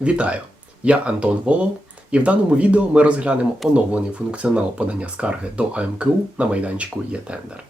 Вітаю! Я Антон Волов, і в даному відео ми розглянемо оновлений функціонал подання скарги до АМКУ на майданчику ЄТендер.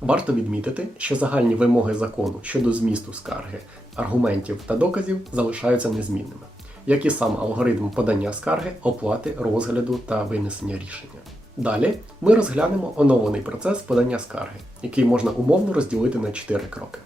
Варто відмітити, що загальні вимоги закону щодо змісту скарги, аргументів та доказів залишаються незмінними, як і сам алгоритм подання скарги, оплати, розгляду та винесення рішення. Далі ми розглянемо оновлений процес подання скарги, який можна умовно розділити на 4 кроки: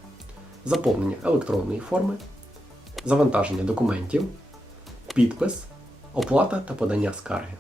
заповнення електронної форми, завантаження документів, підпис, оплата та подання скарги.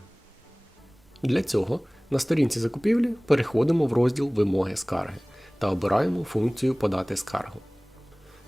Для цього на сторінці закупівлі переходимо в розділ Вимоги скарги та обираємо функцію Подати скаргу.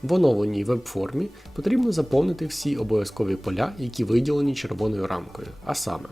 В оновленій веб-формі потрібно заповнити всі обов'язкові поля, які виділені червоною рамкою, а саме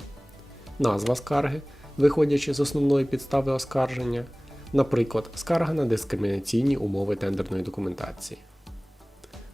назва скарги, виходячи з основної підстави оскарження, наприклад, скарга на дискримінаційні умови тендерної документації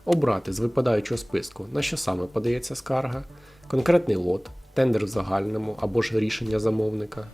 обрати з випадаючого списку, на що саме подається скарга, конкретний лот, тендер в загальному або ж рішення замовника.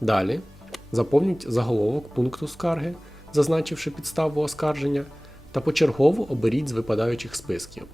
Далі заповніть заголовок пункту скарги, зазначивши підставу оскарження, та почергово оберіть з випадаючих списків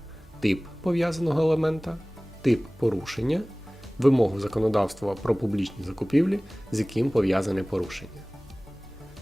тип пов'язаного елемента, тип порушення, вимогу законодавства про публічні закупівлі, з яким пов'язане порушення.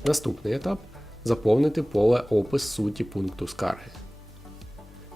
Наступний етап заповнити поле опис суті пункту скарги.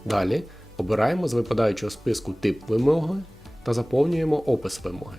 Далі обираємо з випадаючого списку тип вимоги та заповнюємо опис вимоги.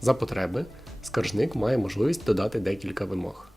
За потреби скаржник має можливість додати декілька вимог.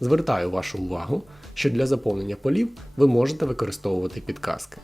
Звертаю вашу увагу, що для заповнення полів ви можете використовувати підказки.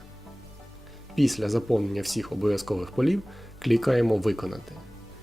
Після заповнення всіх обов'язкових полів клікаємо Виконати.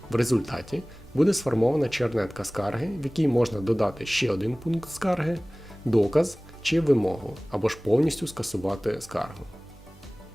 В результаті буде сформована чернетка скарги, в якій можна додати ще один пункт скарги, доказ чи вимогу, або ж повністю скасувати скаргу.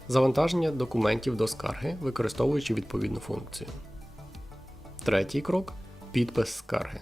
Завантаження документів до скарги, використовуючи відповідну функцію. Третій крок підпис скарги.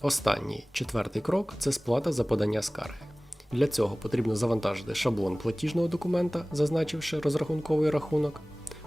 Останній четвертий крок це сплата за подання скарги. Для цього потрібно завантажити шаблон платіжного документа, зазначивши розрахунковий рахунок,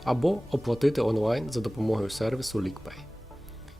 або оплатити онлайн за допомогою сервісу LeakPay.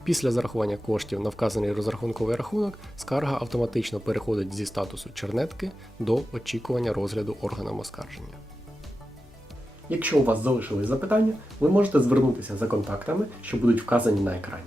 Після зарахування коштів на вказаний розрахунковий рахунок скарга автоматично переходить зі статусу чернетки до очікування розгляду органом оскарження. Якщо у вас залишились запитання, ви можете звернутися за контактами, що будуть вказані на екрані.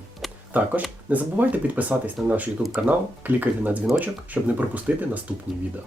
Також не забувайте підписатись на наш YouTube канал, клікати на дзвіночок, щоб не пропустити наступні відео.